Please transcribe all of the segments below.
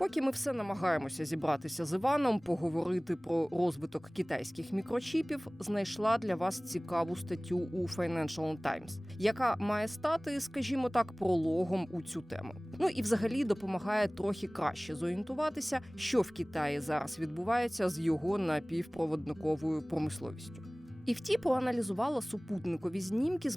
Поки ми все намагаємося зібратися з Іваном, поговорити про розвиток китайських мікрочіпів, знайшла для вас цікаву статтю у Financial Times, яка має стати, скажімо так, прологом у цю тему. Ну і взагалі допомагає трохи краще зорієнтуватися, що в Китаї зараз відбувається з його напівпроводниковою промисловістю. Іфті проаналізувала супутникові знімки з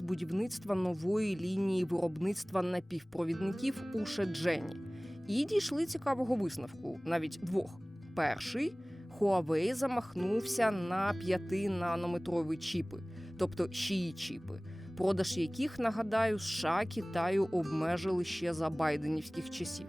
будівництва нової лінії виробництва напівпровідників у Шеджені і дійшли цікавого висновку, навіть двох. Перший Huawei замахнувся на 5-нанометрові чіпи, тобто шії чіпи, продаж яких, нагадаю, США Китаю обмежили ще за байденівських часів.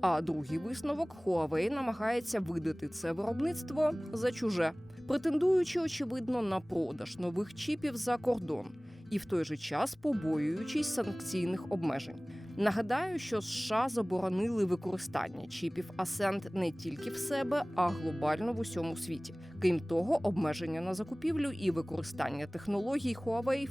А другий висновок Huawei намагається видати це виробництво за чуже, претендуючи, очевидно, на продаж нових чіпів за кордон і в той же час побоюючись санкційних обмежень. Нагадаю, що США заборонили використання чіпів Ascend не тільки в себе, а глобально в усьому світі. Крім того, обмеження на закупівлю і використання технологій Huawei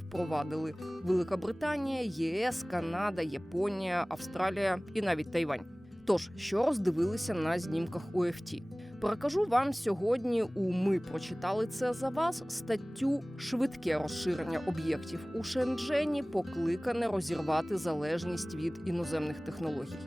впровадили Велика Британія, ЄС, Канада, Японія, Австралія і навіть Тайвань. Тож, що роздивилися на знімках УФТ? Перекажу вам сьогодні у ми прочитали це за вас статтю Швидке розширення об'єктів у Шенджені покликане розірвати залежність від іноземних технологій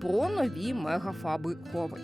про нові мегафаби Huawei.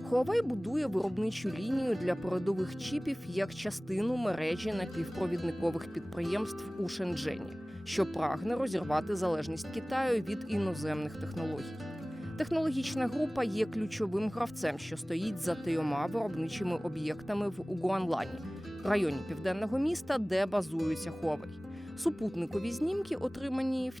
Huawei будує виробничу лінію для передових чіпів як частину мережі напівпровідникових підприємств у Шенджені, що прагне розірвати залежність Китаю від іноземних технологій. Технологічна група є ключовим гравцем, що стоїть за трьома виробничими об'єктами в Угуанлані, районі південного міста, де базується Huawei. Супутникові знімки, отримані в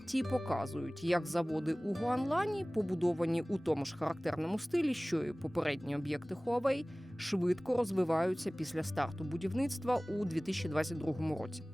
ті, показують, як заводи у Гуанлані, побудовані у тому ж характерному стилі, що й попередні об'єкти Huawei, швидко розвиваються після старту будівництва у 2022 році.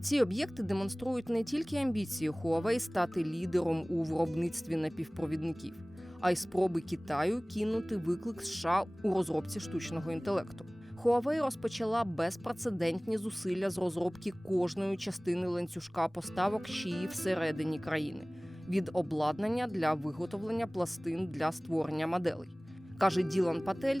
Ці об'єкти демонструють не тільки амбіції Huawei стати лідером у виробництві напівпровідників, а й спроби Китаю кинути виклик США у розробці штучного інтелекту. Huawei розпочала безпрецедентні зусилля з розробки кожної частини ланцюжка поставок й всередині країни від обладнання для виготовлення пластин для створення моделей. Каже Ділан Патель,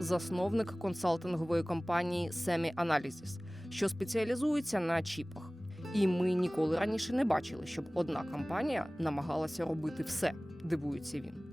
засновник консалтингової компанії Semi Analysis, що спеціалізується на чіпах. І ми ніколи раніше не бачили, щоб одна компанія намагалася робити все, дивується він.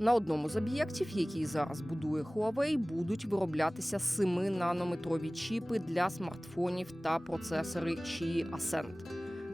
На одному з об'єктів, який зараз будує Huawei, будуть вироблятися 7-нанометрові чіпи для смартфонів та процесори Qi Ascend.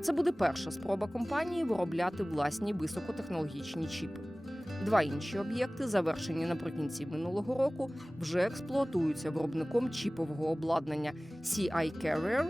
Це буде перша спроба компанії виробляти власні високотехнологічні чіпи. Два інші об'єкти, завершені наприкінці минулого року, вже експлуатуються виробником чіпового обладнання CI Carrier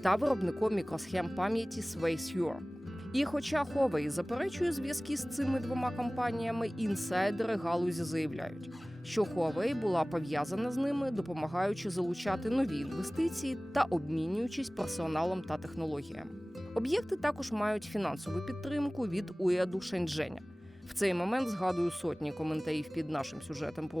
та виробником мікросхем пам'яті SwaySure. І хоча Huawei заперечує зв'язки з цими двома компаніями, інсайдери галузі заявляють, що Huawei була пов'язана з ними, допомагаючи залучати нові інвестиції та обмінюючись персоналом та технологіями. Об'єкти також мають фінансову підтримку від уряду Шендженя. В цей момент згадую сотні коментарів під нашим сюжетом про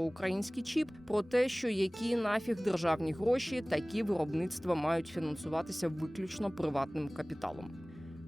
український чіп, про те, що які нафіг державні гроші такі виробництва мають фінансуватися виключно приватним капіталом.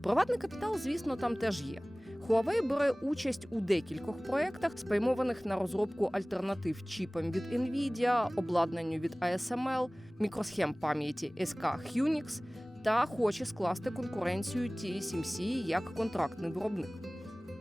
Приватний капітал, звісно, там теж є. Huawei бере участь у декількох проєктах, спрямованих на розробку альтернатив чіпам від Nvidia, обладнанню від ASML, мікросхем пам'яті SK Hynix та хоче скласти конкуренцію TSMC як контрактний виробник.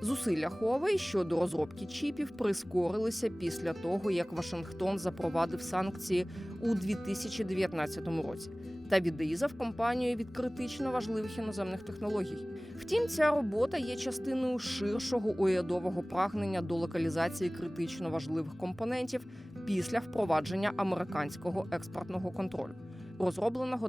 Зусилля Huawei щодо розробки чіпів прискорилися після того, як Вашингтон запровадив санкції у 2019 році та відрізав компанію від критично важливих іноземних технологій. Втім, ця робота є частиною ширшого урядового прагнення до локалізації критично важливих компонентів після впровадження американського експортного контролю, розробленого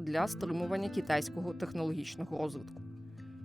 для стримування китайського технологічного розвитку.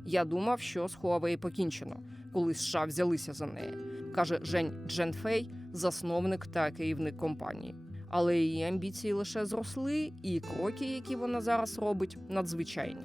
Я думав, що з Huawei покінчено, коли США взялися за неї, каже Жень Дженфей, засновник та керівник компанії. Але її амбіції лише зросли, і кроки, які вона зараз робить, надзвичайні.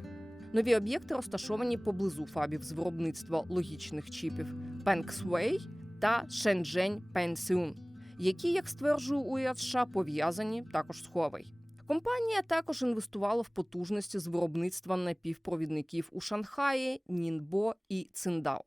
Нові об'єкти розташовані поблизу фабів з виробництва логічних чіпів Пенксвей та Шенджень Пенсіун, які, як стверджує уряд США, пов'язані також з Huawei. Компанія також інвестувала в потужності з виробництва напівпровідників у Шанхаї, Нінбо і Циндао.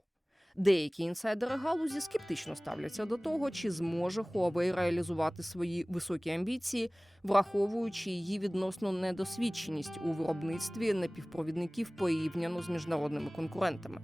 Деякі інсайдери галузі скептично ставляться до того, чи зможе Huawei реалізувати свої високі амбіції, враховуючи її відносну недосвідченість у виробництві напівпровідників порівняно з міжнародними конкурентами.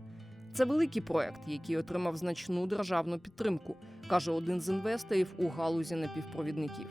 Це великий проект, який отримав значну державну підтримку, каже один з інвесторів у галузі напівпровідників.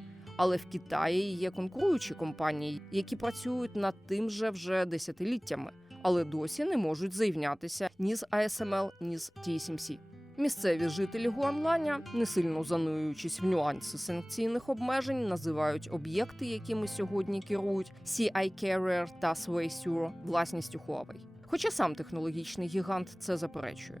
Але в Китаї є конкуруючі компанії, які працюють над тим же вже десятиліттями, але досі не можуть зрівнятися ні з ASML, ні з TSMC. Місцеві жителі Гуанланя, не сильно занурюючись в нюанси санкційних обмежень, називають об'єкти, якими сьогодні керують CI Carrier та Sway власністю Huawei. Хоча сам технологічний гігант це заперечує.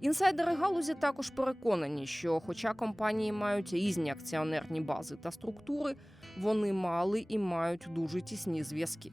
Інсайдери галузі також переконані, що, хоча компанії мають різні акціонерні бази та структури, вони мали і мають дуже тісні зв'язки.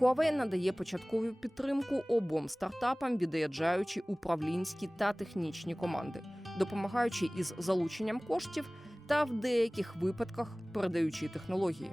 Huawei надає початкову підтримку обом стартапам, відряджаючи управлінські та технічні команди, допомагаючи із залученням коштів та в деяких випадках передаючи технології.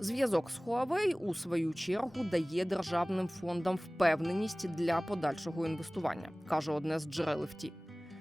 Зв'язок з Huawei, у свою чергу дає державним фондам впевненість для подальшого інвестування, каже одне з джерел FT.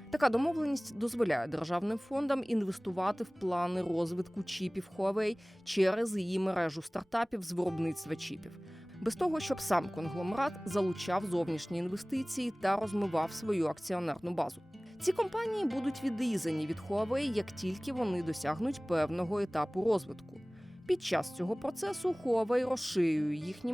Така домовленість дозволяє державним фондам інвестувати в плани розвитку чіпів Huawei через її мережу стартапів з виробництва чіпів, без того, щоб сам конгломерат залучав зовнішні інвестиції та розмивав свою акціонерну базу. Ці компанії будуть відрізані від Huawei, як тільки вони досягнуть певного етапу розвитку. Під час цього процесу Huawei розширює їхні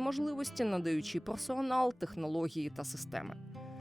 можливості, надаючи персонал, технології та системи.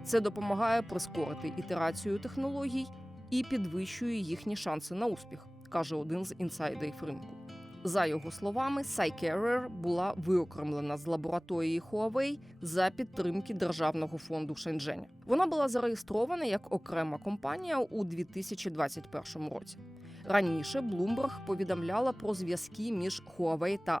Це допомагає прискорити ітерацію технологій і підвищує їхні шанси на успіх, каже один з інсайдерів ринку. За його словами, SciCarrier була виокремлена з лабораторії Huawei за підтримки державного фонду Шендженя. Вона була зареєстрована як окрема компанія у 2021 році. Раніше Bloomberg повідомляла про зв'язки між Huawei та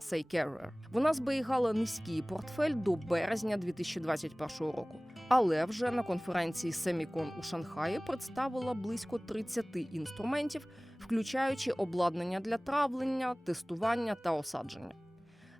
SciCarrier. Вона зберігала низький портфель до березня 2021 року. Але вже на конференції Semicon у Шанхаї представила близько 30 інструментів, включаючи обладнання для травлення, тестування та осадження.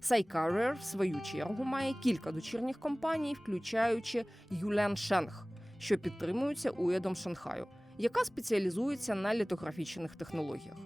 SciCarrier, в свою чергу, має кілька дочірніх компаній, включаючи Юлян Шенг, що підтримуються урядом Шанхаю, яка спеціалізується на літографічних технологіях.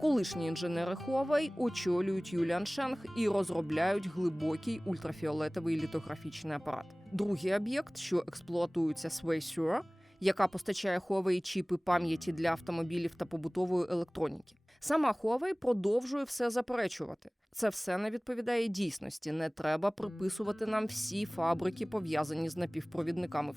Колишні інженери Huawei очолюють Юліан Шенг і розробляють глибокий ультрафіолетовий літографічний апарат. Другий об'єкт, що експлуатується Swayzure, яка постачає Huawei чіпи пам'яті для автомобілів та побутової електроніки. Сама Huawei продовжує все заперечувати. Це все не відповідає дійсності. Не треба приписувати нам всі фабрики, пов'язані з напівпровідниками в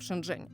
Шенджені.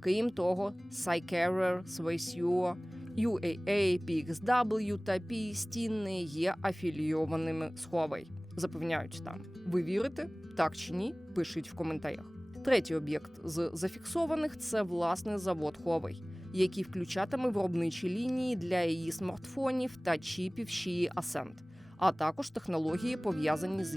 Крім того, SciCarrier, Swayzure, UAA, PXW та PST не є афілійованими з Huawei, запевняють там. Ви вірите? Так чи ні? Пишіть в коментарях. Третій об'єкт з зафіксованих це власний завод Huawei, який включатиме виробничі лінії для її смартфонів та чіпів шиї Ascend, а також технології пов'язані з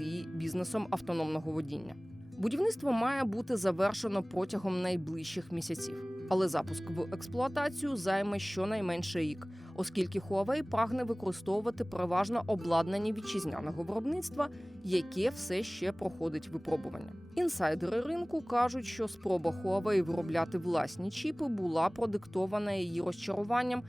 її бізнесом автономного водіння. Будівництво має бути завершено протягом найближчих місяців, але запуск в експлуатацію займе щонайменше рік, оскільки Huawei прагне використовувати переважно обладнання вітчизняного виробництва, яке все ще проходить випробування. Інсайдери ринку кажуть, що спроба Huawei виробляти власні чіпи була продиктована її розчаруванням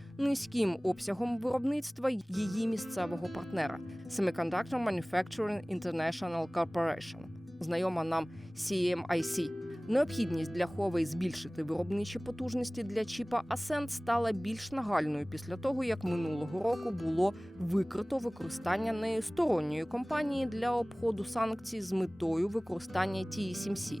низьким обсягом виробництва її місцевого партнера Semiconductor Manufacturing International Corporation знайома нам CMIC. Необхідність для Huawei збільшити виробничі потужності для чіпа Ascend стала більш нагальною після того, як минулого року було викрито використання нею сторонньої компанії для обходу санкцій з метою використання TSMC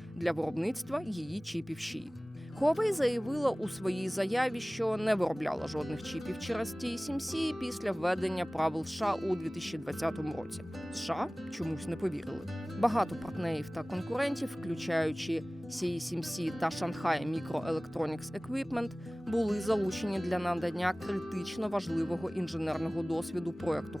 для виробництва її чіпів шиї. Huawei заявила у своїй заяві, що не виробляла жодних чіпів через TSMC після введення правил США у 2020 році. США чомусь не повірили. Багато партнерів та конкурентів, включаючи CSMC та Shanghai Microelectronics Equipment, були залучені для надання критично важливого інженерного досвіду проекту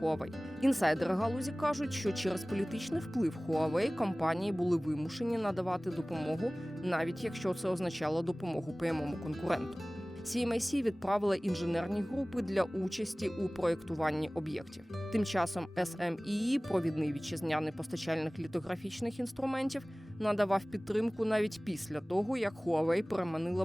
Huawei. Інсайдери галузі кажуть, що через політичний вплив Huawei компанії були вимушені надавати допомогу, навіть якщо це означало допомогу прямому конкуренту. CMIC відправила інженерні групи для участі у проєктуванні об'єктів. Тим часом SMEE, провідний вітчизняний постачальник літографічних інструментів, надавав підтримку навіть після того, як Huawei переманила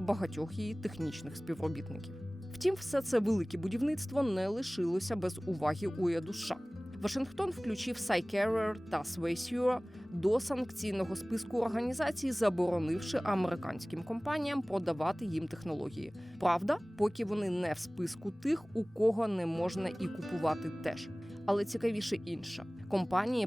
багатьох її технічних співробітників. Втім, все це велике будівництво не лишилося без уваги уряду США. Вашингтон включив SkyCarrier та SwaySure до санкційного списку організацій, заборонивши американським компаніям продавати їм технології. Правда, поки вони не в списку тих, у кого не можна і купувати теж. Але цікавіше інше: компанії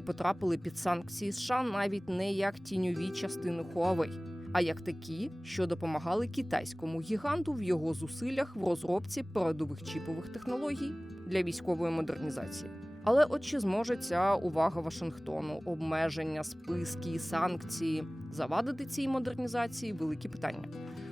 потрапили під санкції США навіть не як тіньові частини Huawei, а як такі, що допомагали китайському гіганту в його зусиллях в розробці передових чіпових технологій для військової модернізації. Але от чи зможе ця увага Вашингтону, обмеження, списки, санкції завадити цій модернізації великі питання.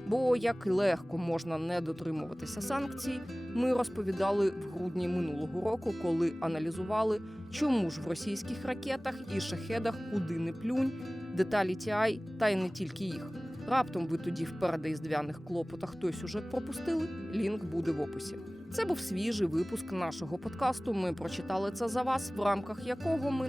Бо як легко можна не дотримуватися санкцій, ми розповідали в грудні минулого року, коли аналізували, чому ж в російських ракетах і шахедах куди не плюнь, деталі TI, та й не тільки їх. Раптом ви тоді в передиздвяних клопотах той сюжет пропустили. Лінк буде в описі. Це був свіжий випуск нашого подкасту. Ми прочитали це за вас, в рамках якого ми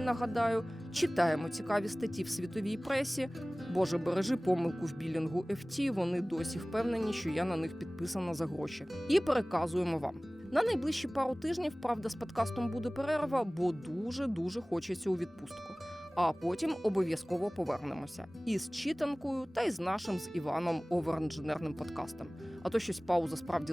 нагадаю читаємо цікаві статті в світовій пресі. Боже, бережи помилку в білінгу FT, Вони досі впевнені, що я на них підписана за гроші. І переказуємо вам. На найближчі пару тижнів, правда, з подкастом буде перерва, бо дуже дуже хочеться у відпустку. А потім обов'язково повернемося із читанкою та й з нашим з Іваном оверінженерним подкастом. А то щось пауза справді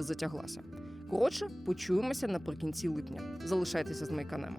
затяглася. Коротше, почуємося наприкінці липня. Залишайтеся з майканемо.